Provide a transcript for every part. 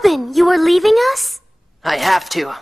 before leaving us? I have to.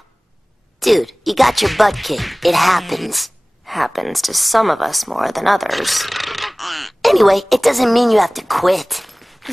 Dude, you got your butt kicked. It happens. Happens to some of us more than others. Anyway, it doesn't mean you have to quit.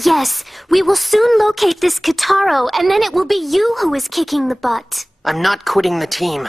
Yes, we will soon locate this Katarou, and then it will be you who is kicking the butt. I'm not quitting the team.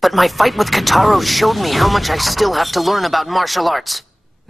But my fight with Katarou showed me how much I still have to learn about martial arts.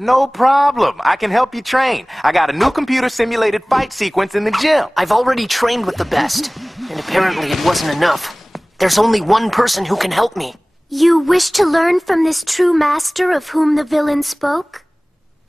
No problem. I can help you train. I got a new computer simulated fight sequence in the gym. I've already trained with the best, and apparently it wasn't enough. There's only one person who can help me. You wish to learn from this true master of whom the villain spoke?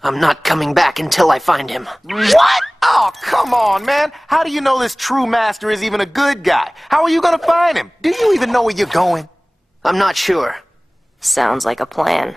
I'm not coming back until I find him. What? Oh, come on, man. How do you know this true master is even a good guy? How are you gonna find him? Do you even know where you're going? I'm not sure. Sounds like a plan.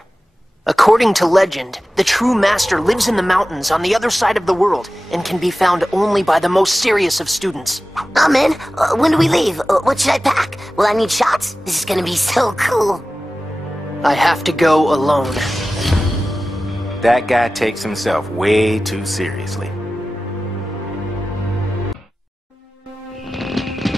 According to legend, the true master lives in the mountains on the other side of the world and can be found only by the most serious of students. I'm in. Uh, when do we leave? Uh, what should I pack? Will I need shots? This is gonna be so cool. I have to go alone. That guy takes himself way too seriously.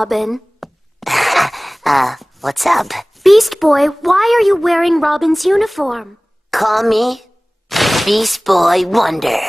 Robin. Uh, what's up? Beast Boy, why are you wearing Robin's uniform? Call me Beast Boy Wonder.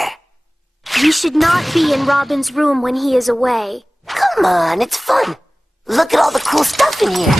You should not be in Robin's room when he is away. Come on, it's fun. Look at all the cool stuff in here.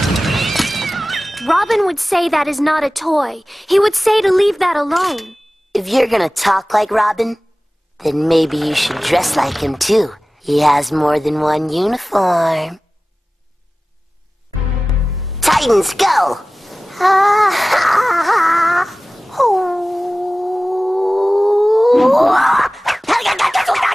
Robin would say that is not a toy. He would say to leave that alone. If you're gonna talk like Robin, then maybe you should dress like him too. He has more than one uniform. Titans, go!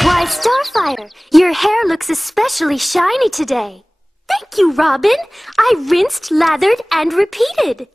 Why, Starfire, your hair looks especially shiny today. Thank you, Robin. I rinsed, lathered, and repeated.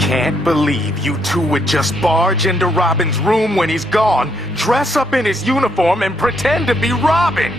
Can't believe you two would just barge into Robin's room when he's gone, dress up in his uniform, and pretend to be Robin.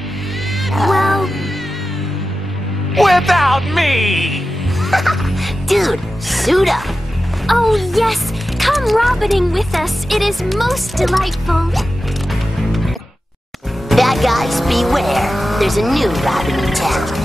Well, Without me! Dude, suit up! oh yes, come Robining with us. It is most delightful. Bad guys, beware! There's a new Robin in town.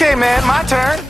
Okay, man, my turn.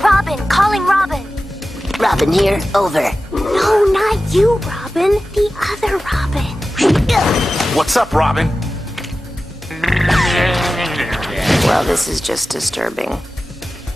Robin, calling Robin. Robin here, over. No, not you, Robin. The other Robin. What's up, Robin? Well, this is just disturbing.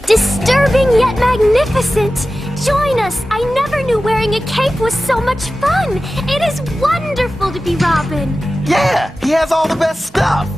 Disturbing yet magnificent. Join us. I never knew wearing a cape was so much fun. It is wonderful to be Robin. Yeah, he has all the best stuff.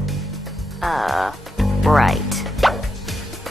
Uh, right.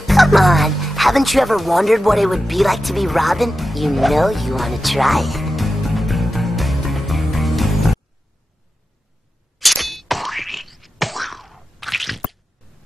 Come on, haven't you ever wondered what it would be like to be Robin? You know you want to try it.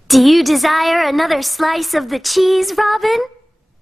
Do you desire another slice of the cheese, Robin?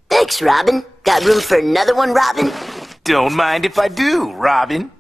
Thanks, Robin. Got room for another one, Robin? Don't mind if I do, Robin.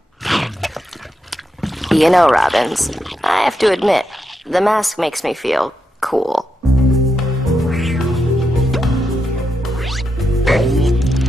You know, Robins, I have to admit, the mask makes me feel cool.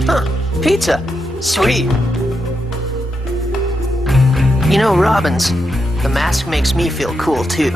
Huh, pizza. Sweet. You know, Robins, the mask makes me feel cool too.